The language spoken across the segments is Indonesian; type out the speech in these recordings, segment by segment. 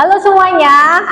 Halo semuanya.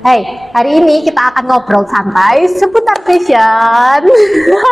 Hey, hari ini kita akan ngobrol santai seputar fashion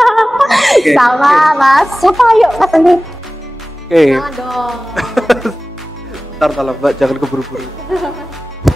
sama Mas. Siapa yuk Mas Andi? Oke, Jangan dong. ntar Mbak jangan keburu-buru.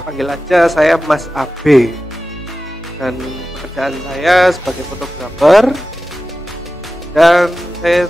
Panggil aja saya Mas AB. Dan pekerjaan saya sebagai fotografer dan saya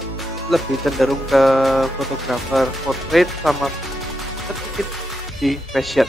lebih cenderung ke fotografer portrait sama di fashion.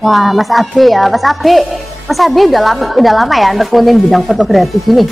Wah, Mas Abe ya, Mas Abe. Mas Abe udah lama, udah lama ya nekunin bidang fotografi gini.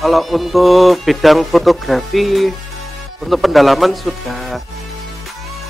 Kalau untuk bidang fotografi untuk pendalaman sudah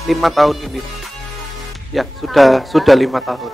lima tahun ini. Ya sudah sudah lima tahun.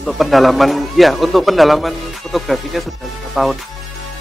Untuk pendalaman ya untuk pendalaman fotografinya sudah lima tahun.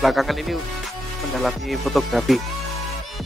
Belakangan ini mendalami fotografi.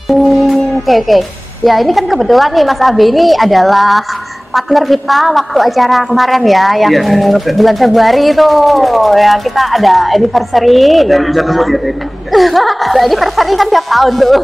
Hmm, Oke oke. Ya ini kan kebetulan nih Mas Abe ini adalah partner kita waktu acara kemarin ya, yang Iya. bulan Februari itu ya kita ada anniversary. rencana mau diadain ini Nah, anniversary kan tiap tahun tuh.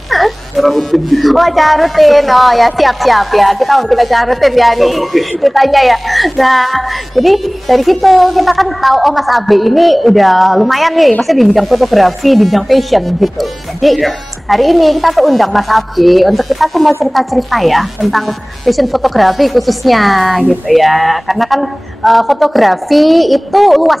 secara rutin gitu. Oh acara rutin, oh ya siap siap ya kita mau bikin acara rutin ya nih Oke. ceritanya ya. Nah jadi dari situ kita kan tahu oh Mas Abe ini udah lumayan nih, maksudnya di bidang fotografi, di bidang fashion gitu. Jadi Iya. hari ini kita tuh undang Mas Abe untuk kita tuh mau cerita cerita ya tentang fashion fotografi khususnya gitu ya. Karena kan eh, fotografi itu luas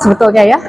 sebetulnya ya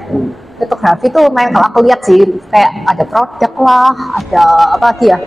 fotografi tuh main kalau aku lihat sih kayak ada produk lah, ada apa lagi ya,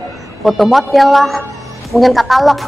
foto model lah, mungkin katalog,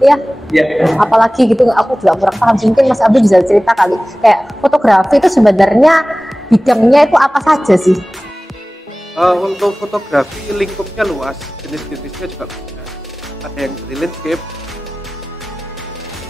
ya, Ya. apalagi gitu aku juga kurang paham sih. mungkin Mas Abdul bisa cerita kali kayak fotografi itu sebenarnya bidangnya itu apa saja sih? Eh, untuk fotografi lingkupnya luas, jenis-jenisnya juga banyak. Ada yang dari landscape,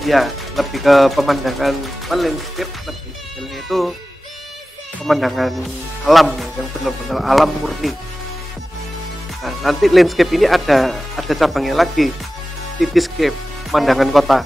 ya lebih ke pemandangan landscape lebih detailnya itu pemandangan alam ya, yang benar-benar alam murni. Nah, nanti landscape ini ada ada cabangnya lagi, cityscape, pemandangan kota.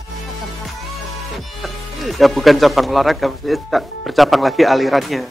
ya bukan cabang olahraga, maksudnya bercabang lagi alirannya.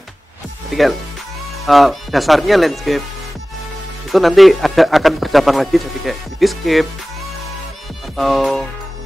Jadi kayak eh, dasarnya landscape itu nanti ada akan bercabang lagi jadi kayak cityscape atau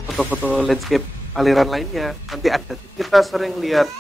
foto-foto landscape aliran lainnya. Nanti ada. Kita sering lihat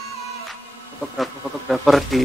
fotografer-fotografer di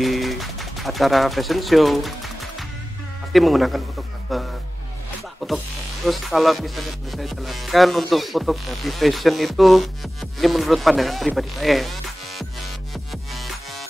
acara fashion show. Pasti menggunakan fotografer. Foto terus kalau misalnya boleh saya jelaskan untuk fotografi fashion itu ini menurut pandangan pribadi saya. Ya.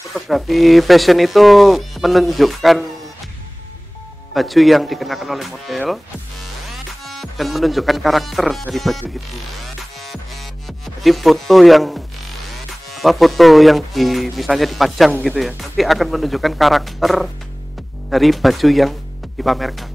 fotografi fashion itu menunjukkan baju yang dikenakan oleh model dan menunjukkan karakter dari baju itu. Jadi foto yang apa foto yang di misalnya dipajang gitu ya, nanti akan menunjukkan karakter dari baju yang dipamerkan.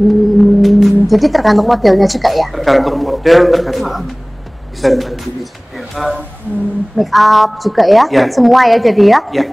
Hmm, jadi tergantung modelnya juga ya, Tergantung model, tergantung desain baju hmm, make up juga ya, Ya. semua ya jadi ya. Ya,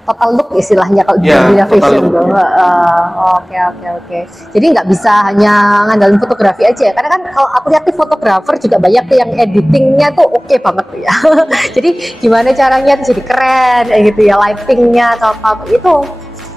total look istilahnya kalau di Ya, dunia fashion look, tuh. ya. Heeh. Oke oke oke. Jadi nggak bisa hanya ngandalin fotografi aja ya. Karena kan kalau aku lihat di fotografer juga banyak tuh yang editingnya tuh oke banget tuh ya. jadi gimana caranya tuh jadi keren gitu ya lightingnya atau apa itu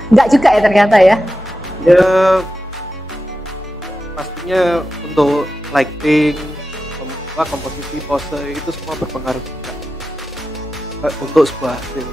nggak juga ya ternyata ya. ya pastinya untuk lighting, komposisi pose itu semua berpengaruh juga eh, untuk sebuah hasil.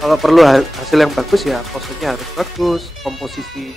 Kalau perlu ha- hasil yang bagus ya posenya harus bagus, komposisi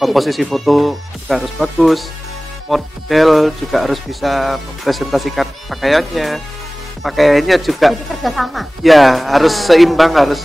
komposisi foto juga harus bagus, model juga harus bisa mempresentasikan pakaiannya, pakaiannya juga Jadi kerjasama. ya harus seimbang harus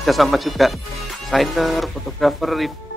kerjasama juga desainer fotografer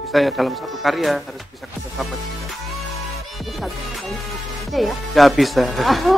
bisa ya dalam satu karya harus bisa kerjasama juga. Jadi ya. nggak bisa.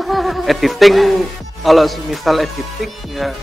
Editing kalau semisal editing ya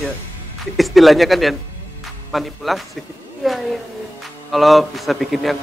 ya istilahnya kan ya manipulasi Iya iya. iya. kalau bisa bikin yang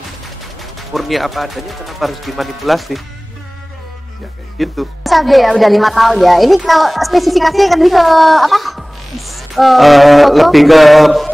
murni apa adanya kenapa harus dimanipulasi ya kayak gitu Cabe ya udah lima tahun ya. Ini kalau spesifikasinya kan ke apa? Eh, Eh, foto? lebih ke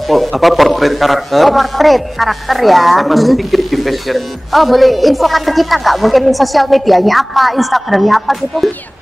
po- apa portrait karakter Oh, portrait karakter ya. sama sedikit di fashion Oh boleh infokan ke kita nggak? Mungkin sosial medianya apa, Instagramnya apa gitu?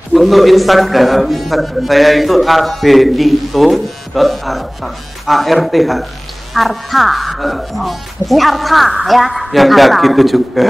Untuk Instagram, Instagram saya itu abnito.arth A R T H Arta. Oh, bacanya Arta ya. ya enggak gitu juga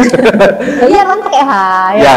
Oh, iya kan pakai H ya. Ya.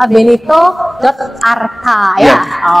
Abenito dot Arta ya. Ya.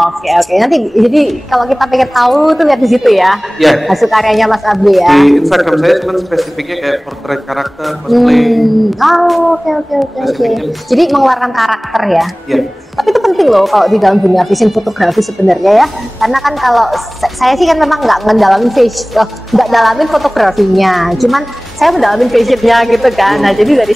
Oke oke. Nanti jadi kalau kita pengen tahu tuh lihat di situ ya. ya Hasil karyanya Mas Abe ya. di Instagram saya cuma spesifiknya kayak portrait karakter cosplay Hmm. Oh, oke oke oke oke. Jadi mengeluarkan karakter ya. ya Tapi itu penting loh kalau di dalam dunia vision fotografi sebenarnya ya. Karena kan kalau sa- saya sih kan memang nggak ngedalamin face, oh, nggak dalamin fotografinya. Cuman saya mendalamin fashionnya gitu kan. Nah jadi dari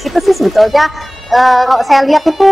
situ sih sebetulnya eh, kalau saya lihat itu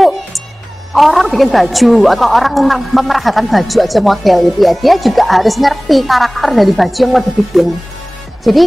orang bikin baju atau orang memer- memeragakan baju aja model gitu ya. Dia juga harus ngerti karakter dari baju yang mau dibikin. Jadi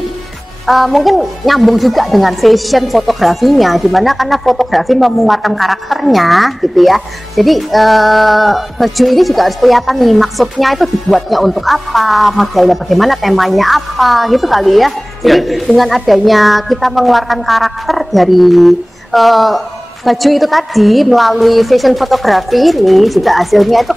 eh, mungkin nyambung juga dengan fashion fotografinya, di mana karena fotografi mengeluarkan karakternya gitu ya. Jadi eh, baju ini juga harus kelihatan nih maksudnya itu dibuatnya untuk apa, modelnya bagaimana, temanya apa gitu kali ya. Jadi dengan adanya kita mengeluarkan karakter dari eh, baju itu tadi melalui fashion fotografi ini juga hasilnya itu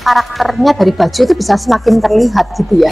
karakternya dari baju itu bisa semakin terlihat gitu ya.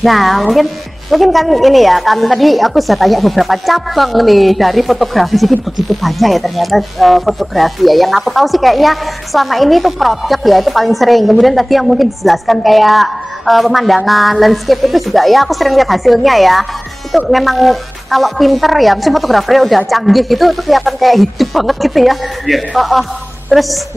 Nah mungkin mungkin kan ini ya kan tadi aku sudah tanya beberapa cabang nih dari fotografi jadi begitu banyak ya ternyata eh, fotografi ya. Yang aku tahu sih kayaknya selama ini itu project ya itu paling sering. Kemudian tadi yang mungkin dijelaskan kayak eh, pemandangan landscape itu juga ya aku sering lihat hasilnya ya. Itu memang kalau pinter ya, mesti fotografernya udah canggih gitu itu kelihatan kayak hidup banget gitu ya. Iya. Oh, oh. Terus,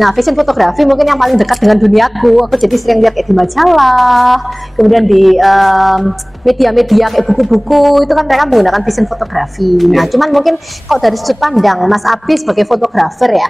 nah fashion fotografi mungkin yang paling dekat dengan duniaku. Aku jadi sering lihat kayak di majalah, kemudian di media-media kayak buku-buku itu kan mereka menggunakan fashion fotografi. Nah, Iya. cuman mungkin kalau dari sudut pandang Mas Abi sebagai fotografer ya,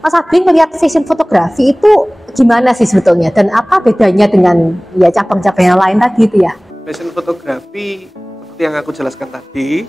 Mas Abi melihat fashion fotografi itu gimana sih sebetulnya dan apa bedanya dengan ya cabang-cabang yang lain tadi itu ya? fashion fotografi seperti yang aku jelaskan tadi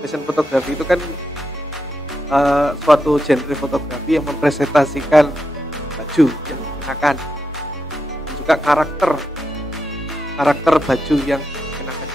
fashion fotografi itu kan eh, suatu genre fotografi yang mempresentasikan baju yang dikenakan dan juga karakter. Karakter baju yang dikenakan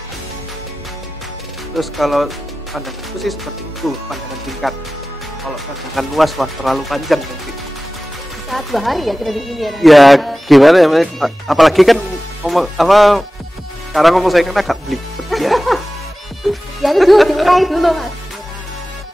terus kalau pandanganku sih seperti itu pandangan singkat kalau pandangan luas wah terlalu panjang nanti Saat dua hari ya kita di sini ya. ya gimana ya apalagi kan ngomong apa sekarang ngomong saya kan agak belibet ya Ya itu dulu diurai dulu mas.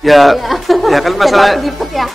Ya Iya. ya kan masalah ya.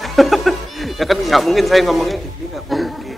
ya kan nggak mungkin saya ngomongnya gini nggak mungkin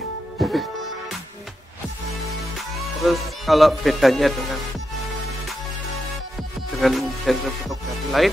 terus kalau bedanya dengan dengan genre fotografi lain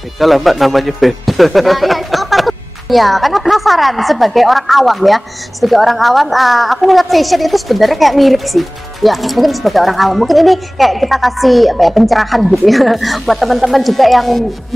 beda lah mbak namanya beda Nah, ya itu apa tuh? Ya, karena penasaran sebagai orang awam ya. Sebagai orang awam, uh, aku melihat fashion itu sebenarnya kayak mirip sih. Ya, mungkin sebagai orang awam. Mungkin ini kayak kita kasih apa ya pencerahan gitu ya buat teman-teman juga yang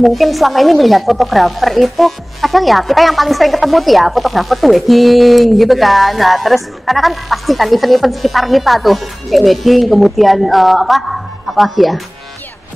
mungkin selama ini melihat fotografer itu kadang ya kita yang paling sering ketemu tuh ya fotografer tuh wedding gitu kan. Nah, terus karena kan pasti kan event-event sekitar kita tuh kayak wedding, kemudian eh, apa apa lagi ya?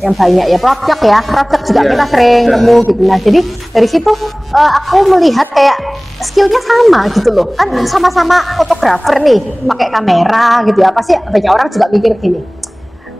Yang banyak ya project ya. Project juga Iya, kita sering iya. nemu gitu. Nah jadi dari situ eh, aku melihat kayak skillnya sama gitu loh. Kan sama-sama fotografer nih pakai kamera gitu ya. Pasti banyak orang juga mikir gini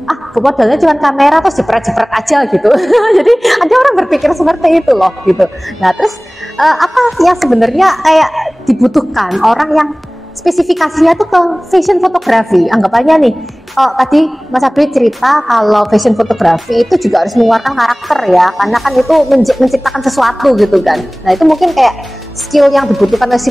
ah modalnya cuma kamera terus jepret-jepret aja gitu. Jadi ada orang berpikir seperti itu loh gitu. Nah terus eh, apa yang sebenarnya kayak dibutuhkan orang yang spesifikasinya tuh ke fashion fotografi anggapannya nih kalau tadi Mas Abri cerita kalau fashion fotografi itu juga harus mengeluarkan karakter ya karena kan itu menciptakan sesuatu gitu kan. Nah itu mungkin kayak skill yang dibutuhkan oleh si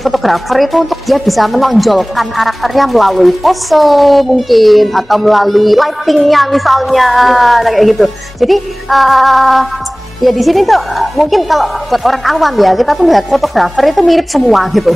fotografer itu untuk dia bisa menonjolkan karakternya melalui pose mungkin atau melalui lightingnya misalnya nah, kayak gitu. Jadi eh, ya di sini tuh eh, mungkin kalau buat orang awam ya kita tuh lihat fotografer itu mirip semua gitu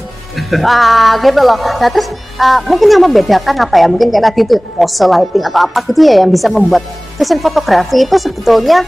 ah gitu loh. Nah terus eh, mungkin yang membedakan apa ya? Mungkin kayak tadi itu pose lighting atau apa gitu ya yang bisa membuat fashion fotografi itu sebetulnya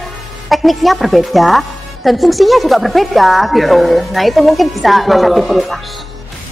tekniknya berbeda dan fungsinya juga berbeda gitu. Nah itu mungkin bisa Abdi cerita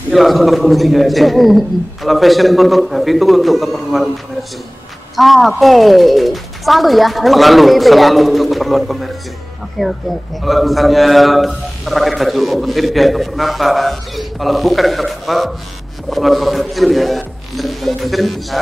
ini langsung ke fungsinya aja. Ya. Kalau fashion fotografi itu untuk keperluan komersil. Oh, oke. Selalu ya? Memang selalu itu ya? selalu untuk keperluan komersil. Oke oke oke. Kalau misalnya kita pakai baju open air dia kenapa kalau bukan apa keperluan komersil ya bisa fashion bisa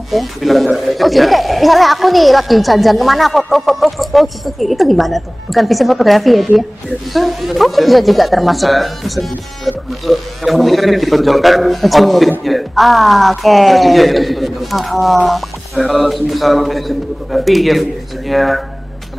oke bilang dari fashion Oh jadi ya kayak misalnya aku nih lagi jalan-jalan ke mana foto-foto foto gitu itu gimana tuh? Bukan fashion fotografi ya dia? Ya, bisa, bisa, Oh bisa juga termasuk. bisa, bisa, bisa termasuk. yang penting kan yang ditonjolkan outfitnya Ah oke. bajunya yang ditonjolkan Oh, oh. Nah, kalau misal fashion fotografi yang biasanya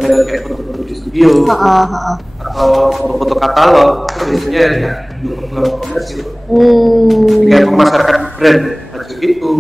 model kayak foto-foto di studio Heeh, heeh. atau foto-foto katalog itu biasanya ya untuk keperluan komersil Hmm. kayak memasarkan brand baju itu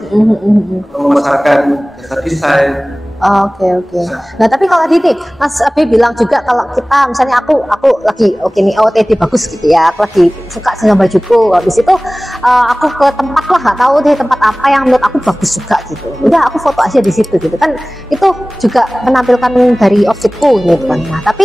mm, mm, mm. atau memasarkan jasa desain Oh, Oke oke. Nah tapi kalau tadi Mas Abi bilang juga kalau kita misalnya aku aku lagi oke nih OTD bagus gitu ya, aku lagi suka sama bajuku, habis itu eh, aku ke tempat lah nggak tahu deh tempat apa yang menurut aku bagus juga gitu. Udah aku foto aja di situ gitu kan itu juga menampilkan dari outfitku gitu kan. Nah tapi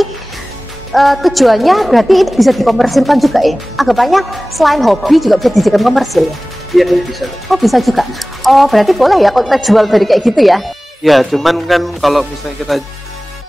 eh, tujuannya berarti itu bisa dikomersilkan juga ya. Anggapannya selain hobi juga bisa dijadikan komersil ya. iya bisa Oh bisa juga. Oh berarti boleh ya kalau kita jual dari kayak gitu ya. Ya cuman kan kalau misalnya kita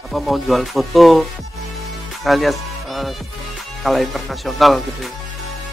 apa mau jual foto kalian uh, skala internasional gitu ya.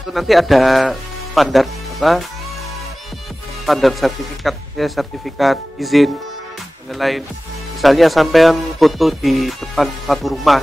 Itu nanti ada standar apa standar sertifikat ya sertifikat izin dan lain misalnya sampean foto di depan satu rumah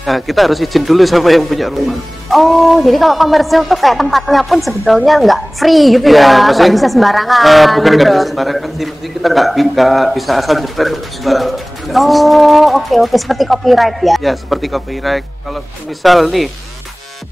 nah kita harus izin dulu sama yang punya rumah Oh, jadi kalau komersil tuh kayak tempatnya pun sebetulnya nggak free gitu Iya, ya, nggak bisa sembarangan Eh, bukan gitu. nggak bisa sembarangan sih maksudnya kita nggak bi- nggak bisa asal jepret sembarangan. Oh, oke oke seperti copyright ya. ya seperti copyright kalau misal nih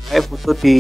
saya foto di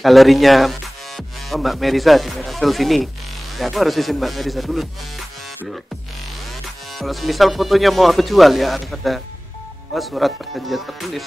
galerinya oh, Mbak Merisa di Merasel sini ya aku harus izin Mbak Merisa dulu kalau semisal fotonya mau aku jual ya harus ada oh, surat perjanjian tertulis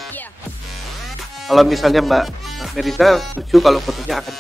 kalau misalnya Mbak, Mbak Merisa setuju kalau fotonya akan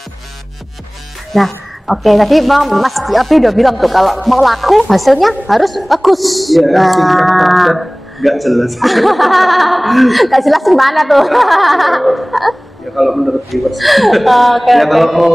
Nah, oke tadi mau Mas Abi udah bilang tuh kalau mau laku hasilnya harus bagus. Iya, nah, nggak jelas nggak jelas gimana tuh. ya kalau menurut viewers Oke ya oke. kalau mau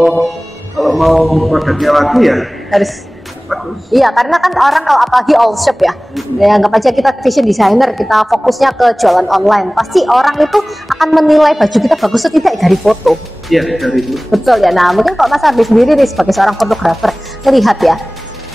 kalau mau produknya laku ya Harus bagus Iya, karena kan orang kalau apalagi all shop ya, ya anggap aja kita fashion designer, kita fokusnya ke jualan online, pasti orang itu akan menilai baju kita bagus atau tidak dari foto. iya dari itu Betul ya. Nah, mungkin kalau Mas Abi sendiri nih sebagai seorang fotografer melihat ya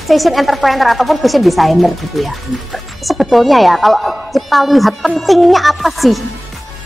fashion entrepreneur ataupun fashion designer gitu ya. Sebetulnya ya kalau kita lihat pentingnya apa sih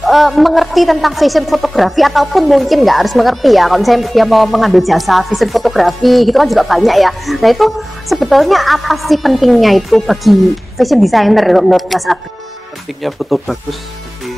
eh, mengerti tentang fashion fotografi ataupun mungkin nggak harus mengerti ya. Kalau misalnya dia mau mengambil jasa fashion fotografi gitu kan juga banyak ya. Nah itu sebetulnya apa sih pentingnya itu bagi fashion designer menurut Mas Abi? pentingnya foto bagus di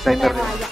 desainer ya.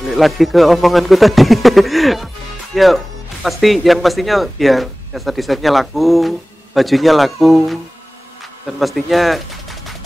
balik lagi ke omonganku tadi ya pasti yang pastinya biar jasa desainnya laku bajunya laku dan pastinya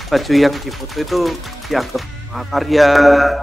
baju yang difoto itu dianggap mahakarya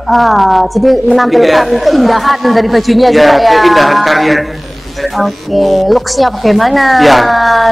Ah, jadi menampilkan Iya. keindahan dari bajunya ya juga ya. keindahan karyanya desainer Oke, looksnya bagaimana Ya.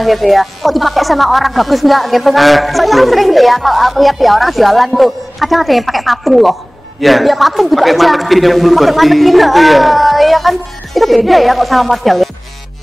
gitu ya? Kok dipakai sama orang bagus nggak gitu kan? Nah, Soalnya kan sering ya, kalau aku lihat ya orang jualan tuh, kadang ada yang pakai patung loh. Ya. ya patung juga Pakai aja. manekin yang full Pakai manekin, gitu ya. ya kan? Itu beda ya kalau sama model ya.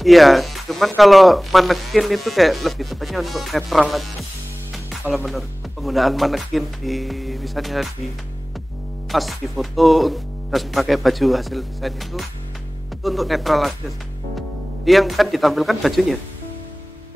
Iya, cuman kalau manekin itu kayak lebih tepatnya untuk netral aja. Kalau menurut penggunaan manekin di misalnya di pas di foto terus pakai baju hasil desain itu itu untuk netral aja. Jadi yang kan ditampilkan bajunya,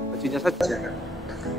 bajunya saja.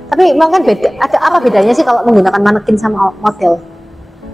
Tapi emang kan beda. Ada apa bedanya sih kalau menggunakan manekin sama model?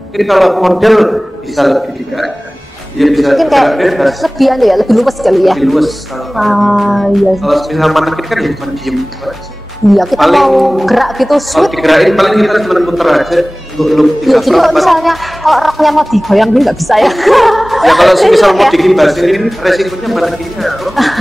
Mungkin kalau model bisa lebih digerakkan, dia bisa Mungkin kayak bebas, lebih anu ya, lebih luas kali ya. lebih luas. Kalau, Ah iya. kalau misal manekin kan ya cuma diem gitu aja. Iya, kita Paling- mau gerak gitu Kalau sweet digerakin paling kita cuma muter aja untuk look Iya, jadi kalau 3 misalnya kalau roknya mau digoyangin nggak bisa ya. ya kalau misal mau Ya. digibasin ini resikonya manekinnya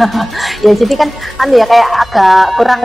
ya jadi kan anu ya kayak agak kurang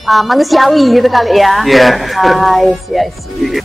uh, manusiawi gitu kali ya. Iya. Ah, yes, yes.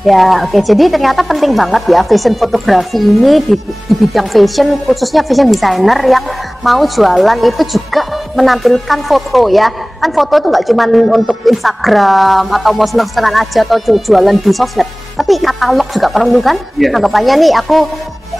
Ya, oke. Jadi ternyata penting banget ya fashion fotografi ini di, di bidang fashion khususnya fashion designer yang mau jualan itu juga menampilkan foto ya. Kan foto itu nggak cuma untuk Instagram atau mau senang-senang aja atau ju- jualan di sosmed, tapi katalog juga perlu kan? Iya. Anggapannya nih aku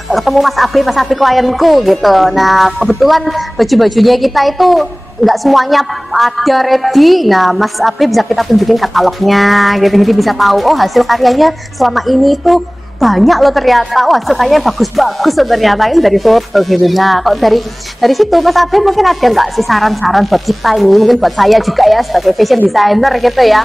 ketemu Mas Abi, Mas Abi klienku gitu. Nah, kebetulan baju-bajunya kita itu nggak semuanya ada ready. Nah, Mas Abi bisa kita tunjukin katalognya gitu. Jadi bisa tahu oh hasil karyanya selama ini itu banyak loh ternyata. Wah, karyanya bagus-bagus loh ternyata ini dari foto gitu. Nah, kalau dari dari situ Mas Abi mungkin ada nggak sih saran-saran buat kita ini? Mungkin buat saya juga ya sebagai fashion designer gitu ya.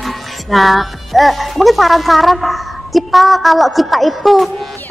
Nah, eh, mungkin saran-saran kita kalau kita itu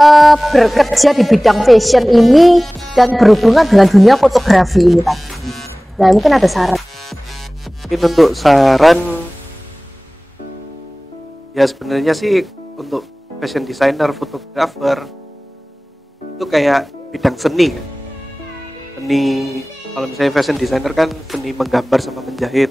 eh, bekerja di bidang fashion ini dan berhubungan dengan dunia fotografi ini tadi. Nah mungkin ada saran. mungkin untuk saran ya sebenarnya sih untuk fashion designer fotografer itu kayak bidang seni. Kan seni kalau misalnya fashion designer kan seni menggambar sama menjahit.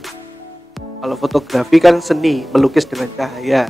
Kalau fotografi kan seni melukis dengan cahaya.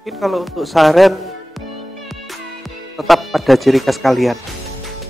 Mungkin kalau untuk saran tetap pada ciri khas kalian.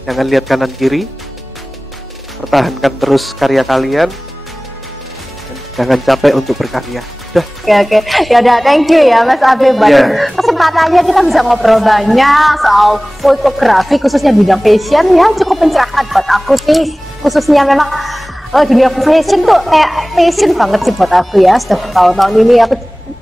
Jangan lihat kanan kiri pertahankan terus karya kalian dan jangan capek untuk berkarya Oke oke, ya udah thank you ya Mas Abe buat Yeah. kesempatannya kita bisa ngobrol banyak soal fotografi khususnya bidang fashion ya. Cukup mencerahkan buat aku sih. Khususnya memang eh, dunia fashion tuh kayak passion banget sih buat aku ya. Sudah bertahun-tahun ini aku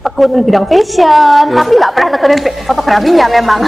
tekunin bidang fashion Yeah. tapi nggak pernah tekunin fi- fotografinya memang.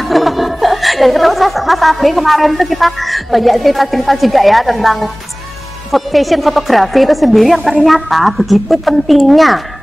Dan ketemu Mas, Mas Abe kemarin tuh kita banyak cerita-cerita juga ya tentang fashion fotografi itu sendiri yang ternyata begitu pentingnya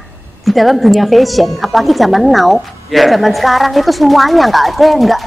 di dalam dunia fashion apalagi zaman now Yeah. zaman sekarang itu semuanya nggak ada yang nggak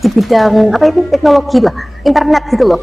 di bidang apa itu teknologi lah internet gitu loh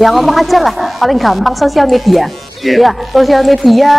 ya ngomong aja lah paling gampang sosial media Yeah. ya sosial media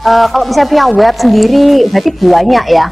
eh, kalau misalnya punya web sendiri berarti banyak ya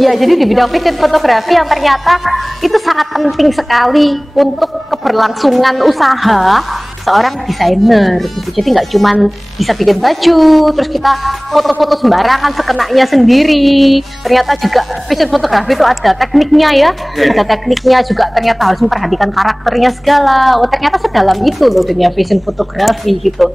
ya jadi di bidang fashion fotografi yang ternyata itu sangat penting sekali untuk keberlangsungan usaha seorang desainer gitu. Jadi nggak cuman bisa bikin baju, terus kita foto-foto sembarangan sekenaknya sendiri. Ternyata juga fashion fotografi itu ada tekniknya ya, Iya. ada tekniknya juga ternyata harus memperhatikan karakternya segala. Oh ternyata sedalam itu loh dunia fashion fotografi gitu.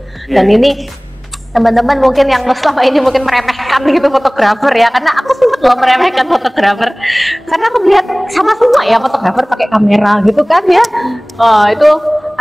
Dan Iya. ini teman-teman mungkin yang selama ini mungkin meremehkan gitu fotografer ya karena aku sempat loh meremehkan fotografer karena aku lihat sama semua ya fotografer pakai kamera gitu kan ya oh, itu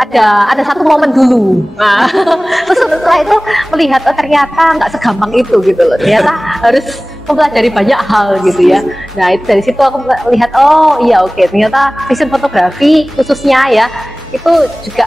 ada ada satu momen dulu. Nah, terus setelah itu melihat oh, ternyata nggak segampang itu gitu loh. Ternyata harus mempelajari banyak hal gitu ya. Nah itu dari situ aku melihat oh iya oke ternyata fashion fotografi khususnya ya itu juga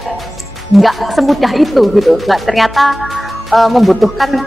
nggak semudah itu gitu. Nggak ternyata eh, membutuhkan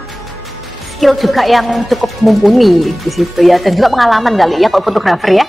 skill juga yang cukup mumpuni di situ ya dan juga pengalaman kali ya kalau fotografer ya.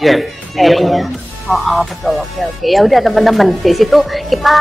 Kayaknya oh, oh, betul oke oke ya udah teman-teman di situ kita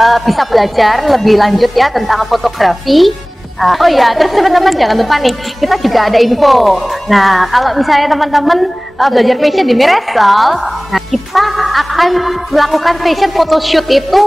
eh, bisa belajar lebih lanjut ya tentang fotografi Ah, oh ya, terus teman-teman jangan lupa nih, kita juga ada info. Nah, kalau misalnya teman-teman eh, belajar fashion di Miresal, nah kita akan melakukan fashion photoshoot itu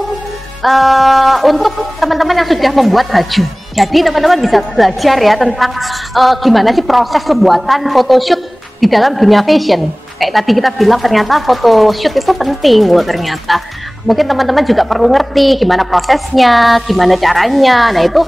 eh, untuk teman-teman yang sudah membuat baju. Jadi teman-teman bisa belajar ya tentang eh, gimana sih proses pembuatan photoshoot di dalam dunia fashion. Kayak tadi kita bilang ternyata photoshoot itu penting loh ternyata. Mungkin teman-teman juga perlu ngerti gimana prosesnya, gimana caranya. Nah itu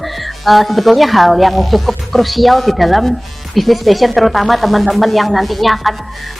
eh, sebetulnya hal yang cukup krusial di dalam bisnis fashion terutama teman-teman yang nantinya akan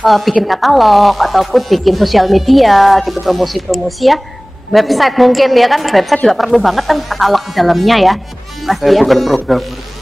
eh, bikin katalog ataupun bikin sosial media gitu promosi-promosi ya. Website mungkin ya kan? Website juga perlu banget kan katalog di dalamnya ya. Pasti saya ya. bukan programmer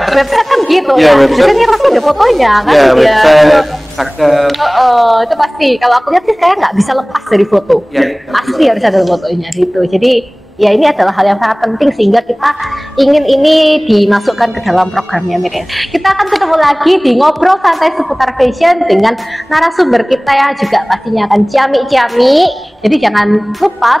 website kan gitu Iya, ya website. biasanya pasti ada fotonya kan ya ya. website cakep Oh, oh, itu pasti. Kalau aku lihat sih kayak nggak bisa lepas dari foto. Ya pasti harus ada fotonya gitu jadi ya ini adalah hal yang sangat penting sehingga kita ingin ini dimasukkan ke dalam programnya Miriam. Kita akan ketemu lagi di ngobrol santai seputar fashion dengan narasumber kita yang juga pastinya akan ciamik-ciamik. Jadi jangan lupa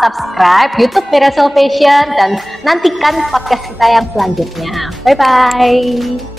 subscribe YouTube Miracle Fashion dan nantikan podcast kita yang selanjutnya. Bye bye.